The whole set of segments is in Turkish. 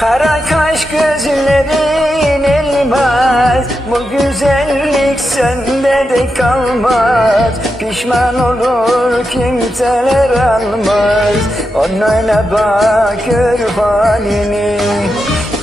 Kara kaş gözlerin elmas Bu güzellik sende de kalmaz. Pişman olur kimseler almaz. Onlara bakır halini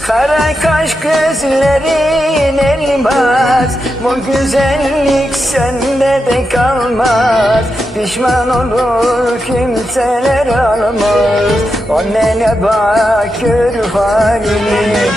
Kara kaş gözlerin elmas Bu güzellik sende de kalmaz. Pişman olur kimseler almaz. Onlara bakır halini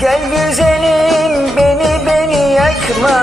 Gel güzelim beni beni yakma.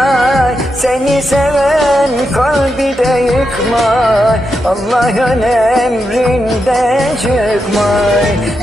Seni seven kalbi de yıkma. Allah'ın emrinden çıkma.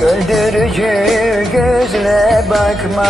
Öldürücü gözle bakma.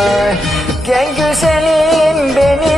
Gel güzelim beni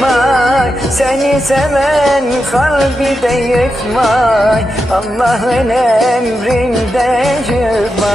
yakma Seni seven kalbi de yıkma Allah'ın emrinden çıkma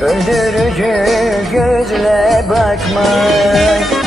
Öldürücü gözle bakma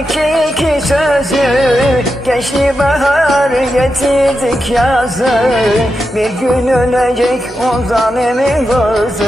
hakiki sözü Geçti bahar getirdik yazı. Bir gün ölecek o zalimin gözü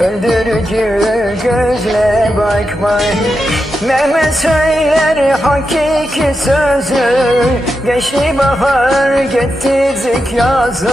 Öldürücü gözle bakma Mehmet söyler hakiki sözü. Geçti bahar getirdik yazı.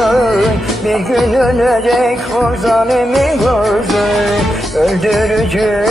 Bir gün ölecek o zalimin gözü Öldürücü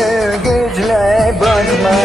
güçle bakma.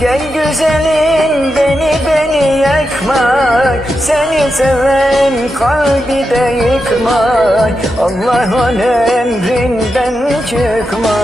Gel güzelim beni beni yakma. Seni seven kalbi de yıkma. Allah'ın emrinden çıkma.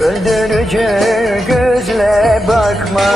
Öldürücü gözle bakma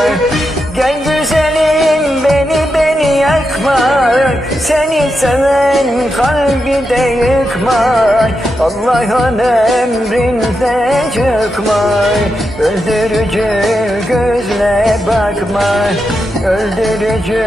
Seni seven kalbi de yıkma Allah'ın emrinden çıkma Öldürücü gözle bakma Öldürücü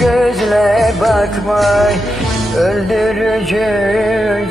gözle bakma Öldürücü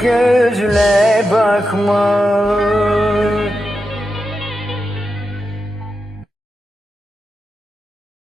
gözle bakma